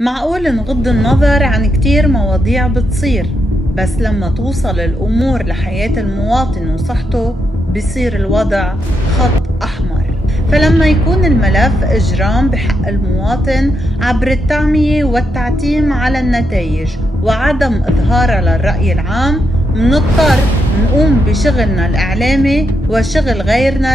معقول نغض النظر عن كتير مواضيع بتصير بس لما توصل الأمور لحياة المواطن وصحته بصير الوضع خط أحمر. فلما يكون الملف إجرام بحق المواطن عبر التعمية والتعتيم على النتائج وعدم إظهارها للرأي العام منضطر نقوم بشغلنا الإعلامي وشغل غيرنا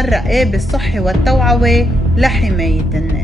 الرقابة الصحي والتوعوي لحماية الناس.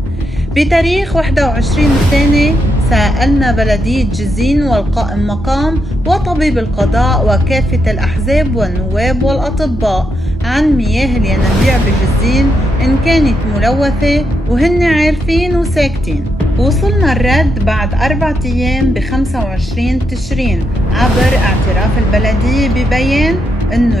بتاريخ 21 الثاني سألنا بلدية جزين والقائم مقام وطبيب القضاء وكافة الأحزاب والنواب والأطباء عن مياه الينابيع بجزين إن كانت ملوثة وهن عارفين وساكتين. وصلنا الرد بعد أربعة أيام ب 25 تشرين عبر اعتراف البلدية ببيان إنه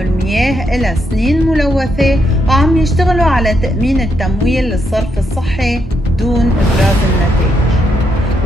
المياه إلى سنين ملوثة وعم يشتغلوا على تأمين التمويل للصرف الصحي دون إبراز النتائج.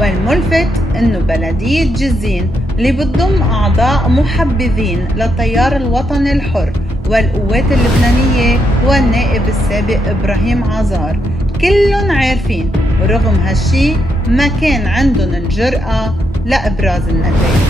والملفت أنه بلدية جزين اللي بتضم أعضاء محبذين للتيار الوطني الحر والقوات اللبنانية والنائب السابق إبراهيم عزار. كلهم عارفين ورغم هالشي ما كان عندهم الجرأة لإبراز النتائج.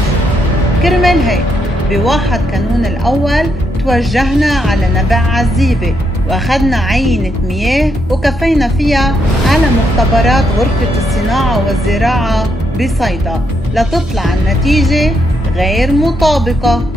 كرمال هيك بواحد كانون الأول توجهنا على نبع عزيبة واخدنا عينة مياه وكفينا فيها على مختبرات غرفة الصناعة والزراعة بصيدا. لتطلع النتيجة غير مطابقة.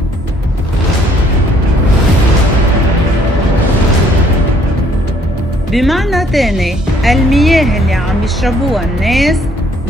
بمعنى تاني المياه اللي عم يشربوها الناس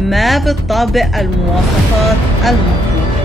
ما بتطابق المواصفات المطلوبة.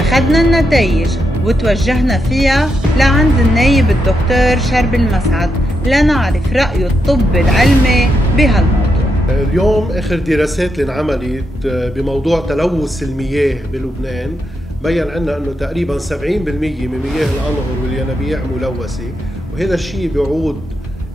أخذنا النتائج وتوجهنا فيها لعند النايب الدكتور شرب المسعد. لنعرف رأيه الطب العلمي بهالموضوع. اليوم آخر دراسات اللي انعملت بموضوع تلوث المياه بلبنان. بين عنا أنه تقريبا 70% من مياه الأنهر والينابيع ملوثة. وهذا الشيء بيعود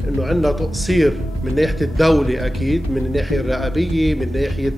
إنه عندنا تقصير من ناحية الدولة أكيد من الناحية الرقابية من ناحية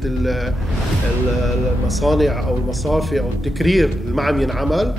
المصانع أو المصافي أو التكرير اللي ما عم ينعمل.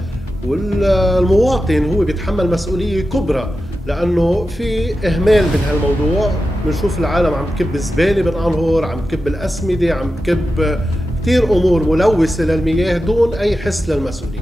والمواطن هو بيتحمل مسؤولية كبرى لأنه في إهمال من هالموضوع بنشوف العالم عم تكب الزباله بالانهر عم تكب الأسمدة عم تكب كثير أمور ملوثة للمياه دون أي حس للمسؤولية.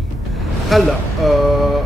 هلأ آه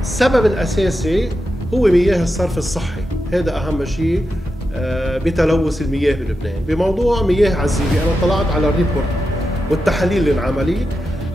السبب الأساسي هو مياه الصرف الصحي. هذا أهم شيء آه بتلوث المياه بلبنان. بموضوع مياه عزيبي أنا طلعت على report والتحاليل اللي انعملت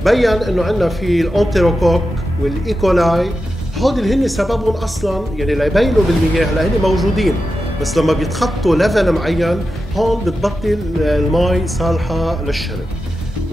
بين إنه عندنا في ال entérocoques وال E. coli هودي اللي هن سببهم أصلا يعني ليبينوا بالمياه هلأ هن موجودين. بس لما بيتخطوا level معين هون بتبطل المي صالحة للشرب.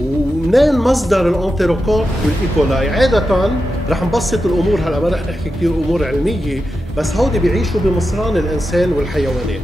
ومنين مصدر ال entérocoques وال E. coli؟ عادة رح نبسط الأمور هلأ ما رح نحكي كثير أمور علمية بس هودي بيعيشوا بمصران الإنسان والحيوانات.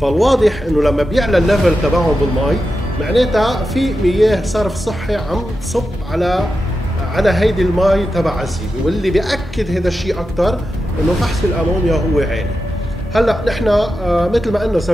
فالواضح إنه لما بيعلى ال level تبعهم بالمي معناتها في مياه صرف صحي عم تصب على على هيدي المي تبع عزيبه واللي بيأكد هذا الشيء أكثر إنه فحص الأمونيا هو عالي. هلأ نحن آه مثل ما قلنا 70%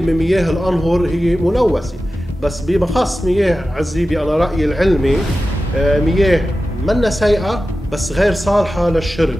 من مياه الأنهر هي ملوثة بس بمخص مياه عزيبه أنا رأيي العلمي آه مياه منا سيئة بس غير صالحة للشرب.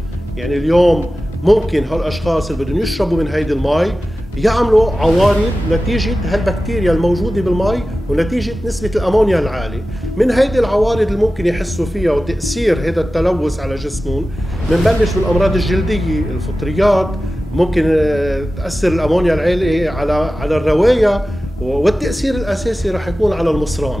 يعني اليوم ممكن هالأشخاص اللي بدهم يشربوا من هيدي المي يعملوا عوارض نتيجة هالبكتيريا الموجودة بالمي ونتيجة نسبة الأمونيا العالية. من هيدي العوارض اللي ممكن يحسوا فيها وتأثير هذا التلوث على جسمهم بنبلش بالأمراض الجلدية الفطريات ممكن آه، تأثر الأمونيا العالية على على الرواية. والتأثير الأساسي رح يكون على المصران.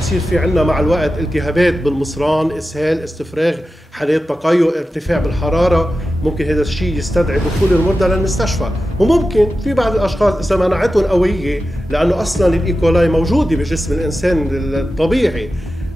يصير في عندنا مع الوقت التهابات بالمصران إسهال استفراغ حالات تقيؤ ارتفاع بالحرارة. ممكن هذا الشيء يستدعي دخول المرضى للمستشفى. وممكن في بعض الأشخاص اذا مناعتهم قويه لأنه أصلا الإيكولاي موجودة بجسم الإنسان الطبيعي.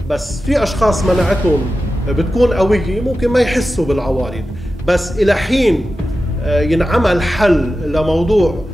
بس في أشخاص مناعتهم بتكون قوية ممكن ما يحسوا بالعوارض. بس إلى حين آه، ينعمل حل لموضوع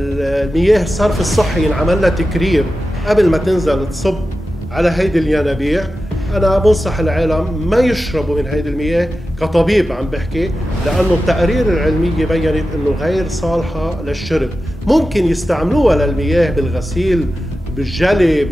المياه الصرف الصحي ينعمل لها تكرير قبل ما تنزل تصب على هيدي الينابيع أنا بنصح العالم ما يشربوا من هيدي المياه كطبيب عم بحكي لأنه التقارير العلمية بينت إنه غير صالحة للشرب. ممكن يستعملوها للمياه بالغسيل بالجلي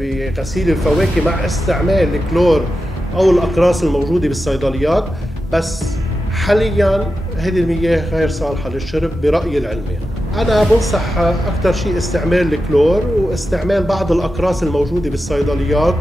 بغسيل الفواكه مع استعمال الكلور أو الأقراص الموجودة بالصيدليات. بس حاليا هذه المياه غير صالحة للشرب برأيي العلمي. أنا بنصح أكثر شيء استعمال الكلور واستعمال بعض الأقراص الموجودة بالصيدليات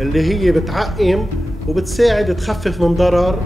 اللي هي بتعقم وبتساعد تخفف من ضرر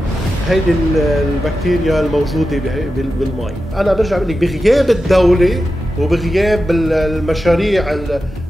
هيدي البكتيريا الموجودة بالمي. أنا برجع بقول لك بغياب الدولة وبغياب المشاريع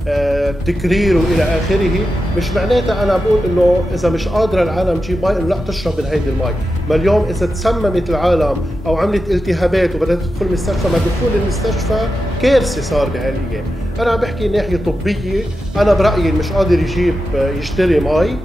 التكرير وإلى آخره مش معناتها أنا بقول إنه إذا مش قادرة العالم تجيب مي إنه لا تشرب من هيدي المي، ما اليوم إذا تسممت العالم أو عملت التهابات وبدأت تدخل المستشفى ما دخول المستشفى كارثة صار بهالأيام، أنا عم بحكي ناحية طبية، أنا برأيي مش قادر يجيب يشتري مي. آه،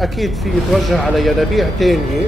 أكيد في يتوجه على ينابيع ثانية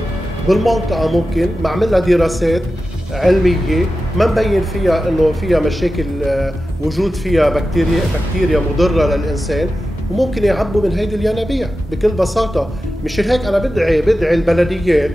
بالمنطقة ممكن معمل لها دراسات علمية ما مبين فيها إنه فيها مشاكل آه، وجود فيها بكتيريا بكتيريا مضرة للإنسان وممكن يعبوا من هيدي الينابيع بكل بساطة. مشان هيك أنا بدعي بدعي البلديات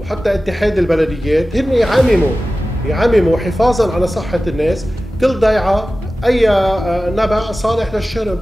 وحتى اتحاد البلديات هن يعمموا يعمموا حفاظا على صحة الناس. كل ضيعة أي آه، نبع صالح للشرب.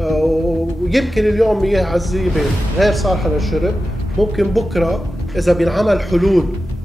ويمكن اليوم مياه عزيبه غير صالحه للشرب ممكن بكرة إذا بينعمل حلول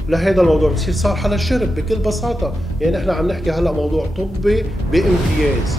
لهذا الموضوع بصير صالحه للشرب بكل بساطة يعني إحنا عم نحكي هلأ موضوع طبي بامتياز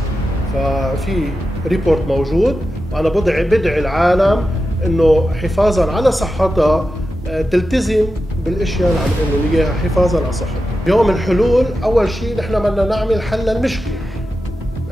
ففي ريبورت موجود وأنا بدعي بدعي العالم إنه حفاظا على صحتها آه، تلتزم بالأشياء اللي عم نقول إياها حفاظا على صحتها. اليوم الحلول أول شيء نحن بدنا نعمل حل للمشكلة.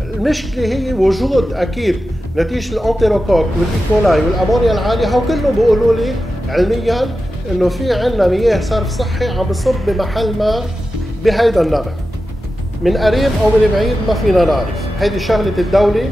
المشكلة هي وجود أكيد نتيجة ال entérocoques وال E. coli والأمونيا العالية هو كلهم بيقولوا لي علميا إنه في عندنا مياه صرف صحي عم بصب بمحل ما بهيدا النبع. من قريب أو من بعيد ما فينا نعرف. هيدي شغلة الدولة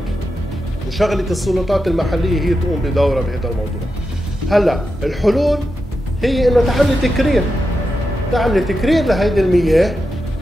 وشغلة السلطات المحلية هي تقوم بدورها بهذا الموضوع. هلأ الحلول هي إنه تعملي تكرير. تعملي تكرير لهيدي المياه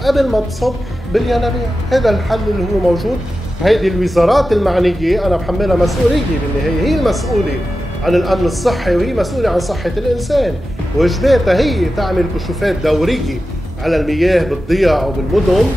قبل ما تصب بالينابيع هذا الحل اللي هو موجود. هيدي الوزارات المعنية أنا بحملها مسؤولية بالنهاية هي المسؤولة عن الأمن الصحي وهي مسؤولة عن صحة الإنسان واجباتها هي تعمل كشوفات دورية على المياه بالضياع أو بالمدن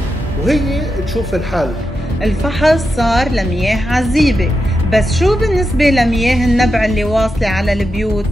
وهي تشوف الحل. الفحص صار لمياه عذيبة بس شو بالنسبة لمياه النبع اللي واصلة على البيوت؟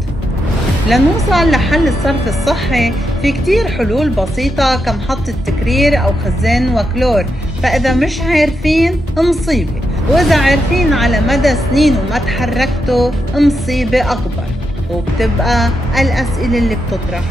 لنوصل لحل الصرف الصحي في كتير حلول بسيطة كمحطة تكرير أو خزان وكلور. فإذا مش عارفين مصيبة وإذا عارفين على مدى سنين وما تحركتوا مصيبة أكبر. وبتبقى الأسئلة اللي بتطرح.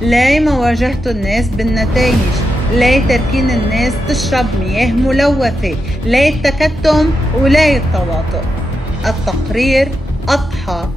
ليه ما واجهتوا الناس بالنتائج ليه تركين الناس تشرب مياه ملوثة؟ ليه التكتم وليه التواطؤ؟ التقرير أضحى.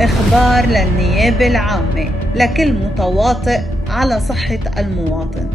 إخبار للنيابة العامة. لكل متواطئ على صحة المواطن.